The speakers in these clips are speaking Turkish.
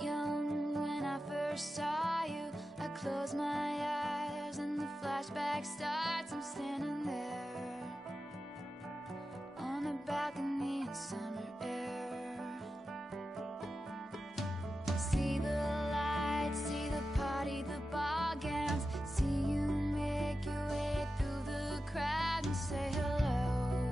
young when I first saw you. I close my eyes and the flashback starts. I'm standing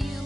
you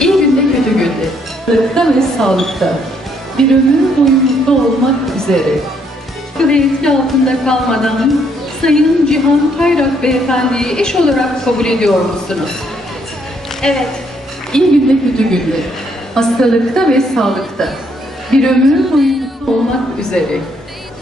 İyi günde kötü günde, sağlıkta ve sağlıkta, bir ömür boyu mutlu olmak üzere. Ve etki altında kalmadan Sayın Cihan Kayrak Beyefendi'yi eş olarak kabul ediyor musunuz? Evet. İyi günde kötü günde, hastalıkta ve sağlıkta, bir ömür boyu mutlu olmak üzere.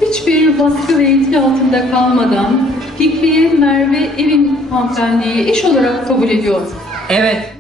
Hiçbir baskı ve etki altında kalmadan Fikriye Merve Evin hanımefendiyi eş olarak kabul ediyor. Evet.